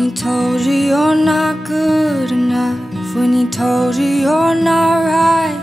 When he told you you're not good enough. When he told you you're not right.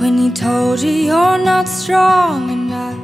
When he told you you're not strong enough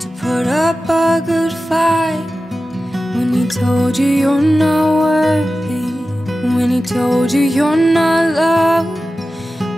to put up a good fight. When he told you you're not worthy. When he told you you're not loved.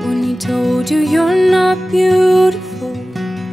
When he told you you're not beautiful.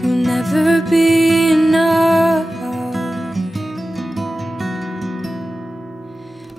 You'll never be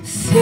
Fear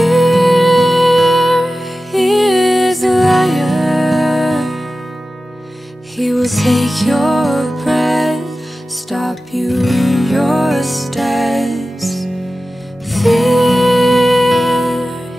is a liar. He will take your breath, stop you in your steps. Fear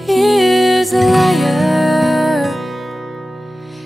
is a liar.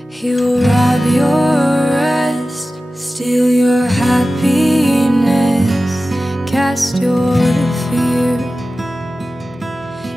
He will rob your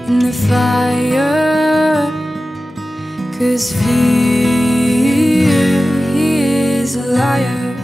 in the fire. Cause fear is a liar.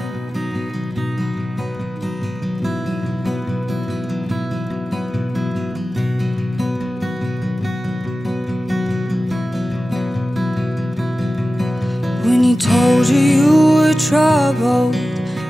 When he told you you were troubled,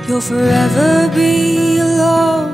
you'll forever be alone.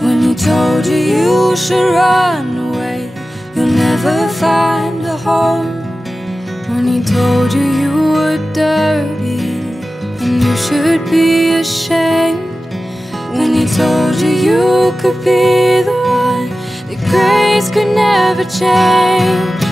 When he told you you should run away, home. When he told you you were dirty and you should be ashamed. When he told you you could be the one that grace could never change.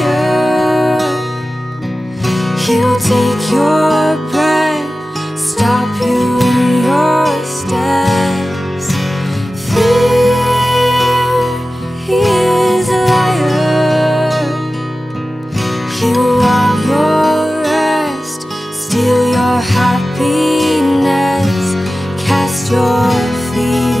Your fear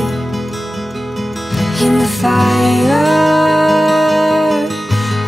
in the fire.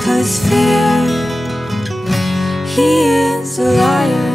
Cause fear, he is a liar.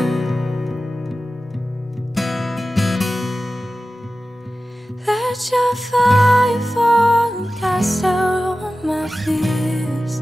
Let your fire fall and cast out all my fears.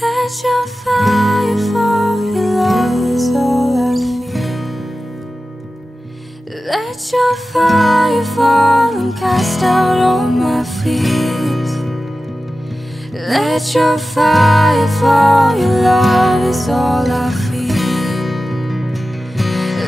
Let your fire Let your fire fall, your love is all I feel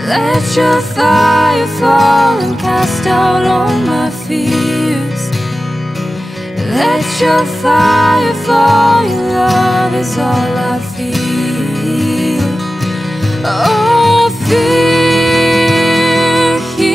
Let your fire fall and cast out all my fears. Let your fire fall, your love is all I feel. Oh, fear, he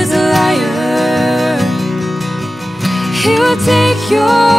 is a liar. He will take your you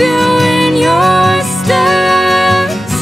in your steps.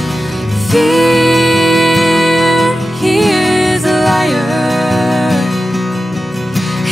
Fear, he is a liar.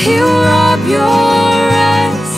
He'll rob your rest,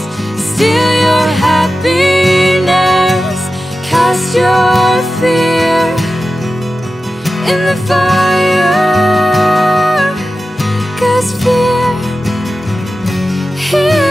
steal your happiness, cast your fear in the fire. Cause fear, he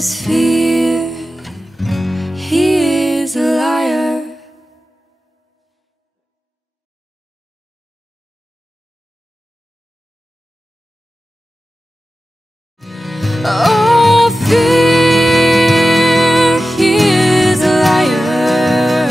is fear. He is a liar. Oh, fear, he is a liar.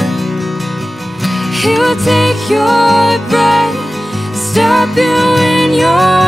He'll take your breath, stop you in your